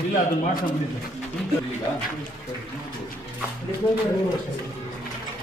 ಇಲ್ಲ ಅದನ್ನ ಮಾಡ್ಕೊಂಡು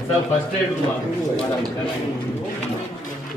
ಸರ್ ಫಸ್ಟ್ ಏಡ್ ಇದ್ದಾರೆ ಸರ್ ಆರು ಏಳು ಹೆಣ್ಮಕ್ಳಿದ್ದಾರೆ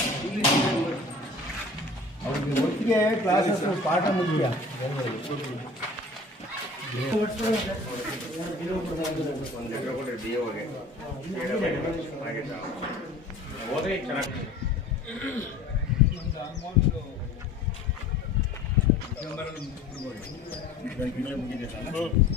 ಒಟ್ಟಿಗೆ ಕ್ಲಾಸಸ್ ಪಾಠ ಮುಗಿಯ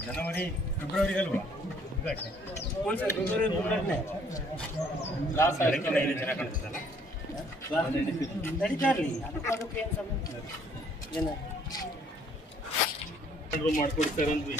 ಜನವರಿ ಫೆಬ್ರವರಿ ಅಲ್ವಾ ಲಾಸ್ ಅದಕ್ಕಿಂತ ಇದು ಚೆನ್ನಾಗಿ ಕಾಣ್ತದಲ್ಲ ರೂಮ್ ಮಾಡ್ಕೊಡ್ತಾರೆ ಅಂದ್ವಿ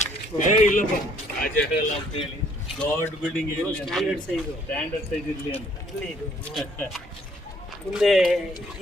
ಏ ಇಲ್ಲಪ್ಪ. ಆ ಜಾಗ ಎಲ್ಲ ಅಂತ ಹೇಳಿ. ದೊಡ್ಡ ಬಿಲ್ಡಿಂಗ್ ಇರಲಿ ಸ್ಟ್ಯಾಂಡರ್ಡ್ ಸೈಜ್ ಸ್ಟ್ಯಾಂಡರ್ಡ್ ಸೈಜ್ ಇರಲಿ ಅಂತ ಮುಂದೆ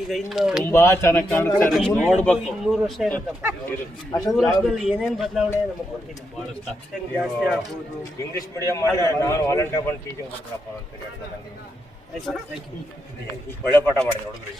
ಈಗ ಇನ್ನು ತುಂಬಾ ಚೆನ್ನಾಗಿ ಕಾಣುತ್ತೆ ನೋಡ್ಬೇಕು. ನೂರು ವರ್ಷ ಇರುತ್ತಪ್ಪ. ವರ್ಷದಲ್ಲಿ ಏನೇನು ಬದಲಾವಣೆ ನಮಗೆ ಗೊತ್ತಿಲ್ಲ. ಜಾಸ್ತಿ ಆಗ್ಬೋದು. ಇಂಗ್ಲೀಷ್ ಮೀಡಿಯಂ ಮಾಡಿ ನಾನು ವಾಲಂಟಿಯರ್ ಬಂದು ಟೀಚಿಂಗ್ ಮಾಡ್ತಾರಪ್ಪ ಅಂತ ಹೇಳ್ತಾರೆ ಒಳ್ಳೆ ಪಾಠ ಮಾಡಿದ್ರು ಹುಡುಗರು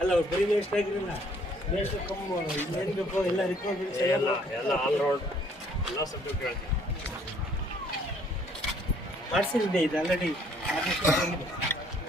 ಅಲ್ಲ ಅವ್ರು ಬರೀ ವೇಸ್ಟ್ ಆಗಿರಲಿಲ್ಲ ವೇಸ್ಟ್ ಕಮ್ಮಿ. ಏನು ಬೇಕು ಎಲ್ಲ ರಿಕ್ವೈರ್ಮೆಂಟ್ಸ್ ಎಲ್ಲ ಎಲ್ಲ ಆಲ್ ರೌಂಡ್ ಎಲ್ಲ ಸಬ್ಜೆಕ್ಟ್ ಹೇಳ್ತೀನಿ ಮಾಡಿಸಿದ್ದೆ ಇದು ಆಲ್ರೆಡಿ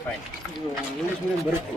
ಫೈನ್ ಇದು ಇಂಗ್ಲೀಷ್ ಮೀಡಿಯಂ ಬರುತ್ತೆ.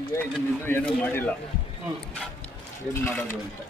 ಈಗ ಇದನ್ನ ಏನೂ ಮಾಡಿಲ್ಲ. ಏನು ಮಾಡೋದು ಅಂತ.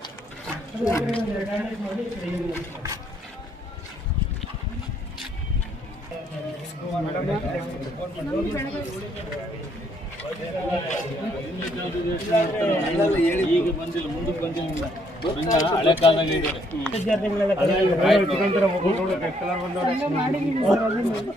ಈಗ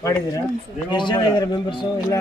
ಮಾಡಿದ್ದೀರಾ ಎಷ್ಟು ಮೆಂಬರ್ಸು ಇಲ್ಲ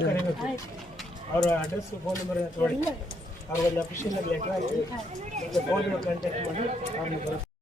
ಕರಿಬೇಕು ಅವರ ಅಡ್ರೆಸ್ ಫೋನ್ ನಂಬರ್ ನೋಡಿ ಒಂದು ಅಫಿಷಿಯಲ್ ಲೆಟರ್ ಹಾಕಿ ಫೋನ್ ಕಾಂಟ್ಯಾಕ್ಟ್ ಮಾಡಿ ಅವ್ರನ್ನ